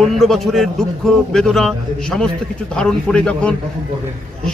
পনেরো বছরের দুঃখ, বেদনা, সমস্ত কিছু ধারণ করে যখন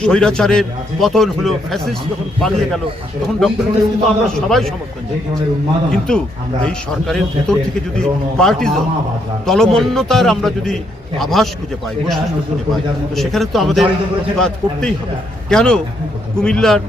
স্বৈরাচারের পতন হলো, ফ্যাসিস্ট যখন পালিয়ে গেল, তখন ডক্টর তো আমরা সবাই সমর্থন কিন্তু এই সরকারের ভেতর থেকে যদি পার্টিজন দলমন্যতার আমরা যদি আভাস খুঁজে পাই, বৈশিষ্ট্য খুঁজে পাই, তো সেখানে তো আমাদের প্রতিবাদ করতেই হবে। কেন কুমিল্লার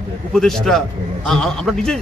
আ- আমরা নিজে,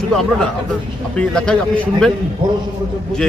শুধু আমরা না আপনি এলাকায় আপনি শুনবেন যে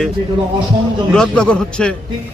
মুরাদনগর হচ্ছে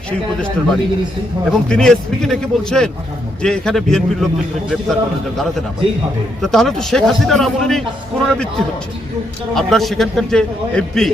সেই উপদেষ্টার বাড়ি। এবং তিনি এসপিকে ডেকে বলছেন যে এখানে বিএনপির লোকজন গ্রেপ্তার করে যেন দাঁড়াতে না পারে। তো তাহলে তো শেখ হাসিনার আমলেরই পুনরাবৃত্তি হচ্ছে। আপনার সেখানকার যে এমপি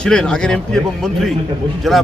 ছিলেন, আগের এমপি এবং মন্ত্রী যারা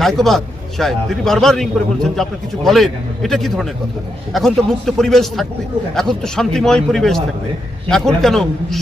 কায়কোবাদ সাহেব তিনি বারবার রিং করে বলছেন যে আপনি কিছু বলেন। এটা কি ধরনের কথা? এখন তো মুক্ত পরিবেশ থাকবে। এখন তো শান্তিময় পরিবেশ থাকবে। এখন কেন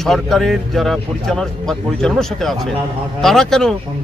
সরকারের যারা পরিচালনা পরিচালনার সাথে আছে, তারা কেন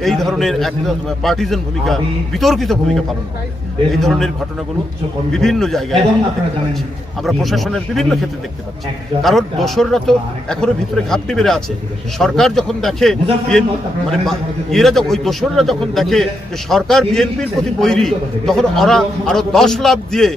এই ধরনের এক পার্টিজান ভূমিকা, বিতর্কিত ভূমিকা পালন করে? এই ধরনের ঘটনাগুলো বিভিন্ন জায়গায় আমরা প্রশাসনের বিভিন্ন ক্ষেত্রে দেখতে পাচ্ছি। কারণ দোসররা তো এখনও ভিতরে ঘাপটি বেড়ে আছে। সরকার যখন দেখে মানে এরা যখন ওই দোসররা যখন দেখে যে সরকার বিএনপির প্রতি বৈরী তখন ওরা আরও দশ লাভ দিয়ে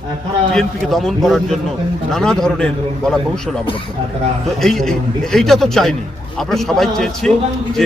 বিএনপিকে দমন করার জন্য নানা ধরনের কলা কৌশল অবলম্বন তো এই এই- এইটা তো চাইনি। আমরা সবাই চেয়েছি যে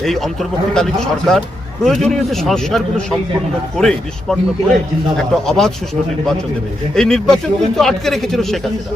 এই অন্তর্বর্তীকালীন সরকার প্রয়োজনীয় যে সংস্কারগুলো সম্পন্ন করে, নিষ্পন্ন করে একটা অবাধ সুষ্ঠু নির্বাচন দেবে। এই নির্বাচন কিন্তু আটকে রেখেছিল শেখ হাসিনা।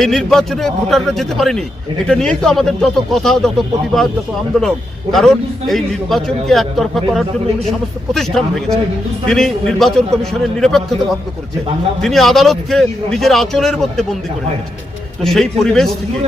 এই নির্বাচনে ভোটাররা যেতে পারেনি। এটা নিয়েই তো আমাদের যত কথা, যত প্রতিবাদ, যত আন্দোলন, কারণ এই নির্বাচনকে একতরফা করার জন্য উনি সমস্ত প্রতিষ্ঠান ভেঙেছেন। তিনি নির্বাচন কমিশনের নিরপেক্ষতা ভঙ্গ করেছেন। তিনি আদালতকে নিজের আচলের মধ্যে বন্দী করে রেখেছেন তো সেই পরিবেশ থেকে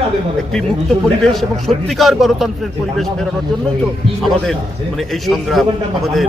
একটি মুক্ত পরিবেশ এবং সত্যিকার গণতন্ত্রের পরিবেশ ফেরানোর জন্যই তো আমাদের মানে এই সংগ্রাম, আমাদের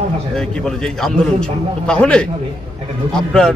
কি বলে যে আন্দোলন ছিল। তো তাহলে আপনার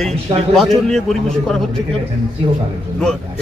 এই নির্বাচন নিয়ে গরিমসি করা হচ্ছে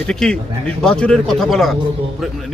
এটা কি নির্বাচনের কথা বলা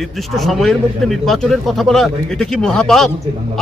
নির্দিষ্ট সময়ের মধ্যে নির্বাচনের কথা বলা, এটা কি মহাপাপ?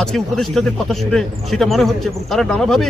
আজকে উপদেষ্টাদের কথা শুনে সেটা মনে হচ্ছে এবং তারা নানাভাবে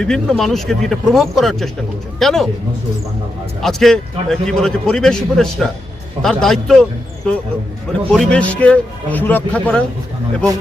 বিভিন্ন মানুষকে দিয়ে এটা প্রভোগ করার চেষ্টা করছে। কেন? আজকে কি বলে যে পরিবেশ উপদেষ্টা। তার দায়িত্ব তো মানে পরিবেশকে সুরক্ষা করা এবং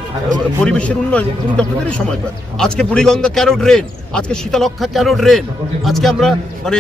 পরিবেশের উন্নয়ন তিনি যতদিনই সময় পায় আজকে বুড়িগঙ্গা কেন ড্রেন আজকে শীতলক্ষা কেন ড্রেন আজকে আমরা মানে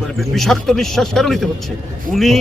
মানে বিষাক্ত নিঃশ্বাস কেন নিতে হচ্ছে? উনি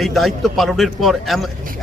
এই দায়িত্ব পালনের পর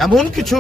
এমন কিছু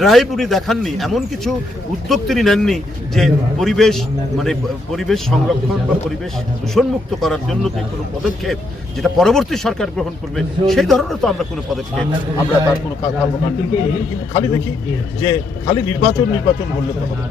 ড্রাইভ উনি দেখাননি, এমন কিছু উদ্যোগ তিনি নেননি যে পরিবেশ মানে পরিবেশ সংরক্ষণ বা পরিবেশ দূষণমুক্ত করার জন্য যে কোনো পদক্ষেপ যেটা পরবর্তী সরকার গ্রহণ করবে, সেই ধরনের তো আমরা কোনো পদক্ষেপ, আমরা তার কোনো কিন্তু খালি দেখি যে খালি নির্বাচন নির্বাচন বললে তো হবে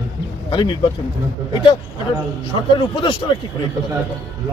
খালি নির্বাচন। এটা একটা সরকারের উপদেষ্টারা কি করে?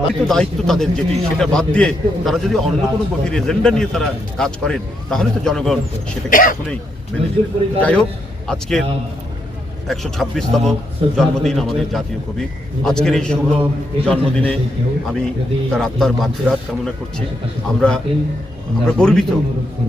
কিন্তু দায়িত্ব তাদের যেটি সেটা বাদ দিয়ে তারা যদি অন্য কোনো গভীর এজেন্ডা নিয়ে তারা কাজ করেন তাহলে তো জনগণ সেটাকে কখনোই মেনে যাই হোক আজকের একশো ছাব্বিশতম জন্মদিন আমাদের জাতীয় কবি। আজকের এই শুভ জন্মদিনে আমি তার আত্মার মাতৃরাত কামনা করছি। আমরা আমরা গর্বিত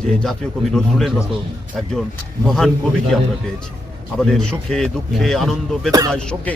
যে জাতীয় কবি নজরুলের মতো একজন মহান কবিকে আমরা পেয়েছি। আমাদের সুখে দুঃখে আনন্দ বেদনায় শোকে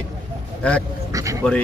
এক করে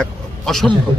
এক অসম্ভব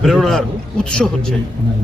প্রেরণার উৎস হচ্ছে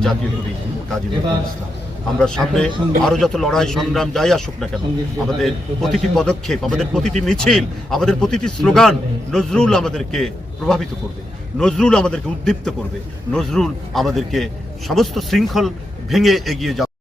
জাতীয় কবি কাজী নজরুল ইসলাম। আমরা সামনে আরও যত লড়াই সংগ্রাম যাই আসুক না কেন আমাদের প্রতিটি পদক্ষেপ আমাদের প্রতিটি মিছিল আমাদের প্রতিটি স্লোগান নজরুল আমাদেরকে প্রভাবিত করবে। নজরুল আমাদেরকে উদ্দীপ্ত করবে। নজরুল আমাদেরকে সমস্ত শৃঙ্খল ভেঙে এগিয়ে যাবে।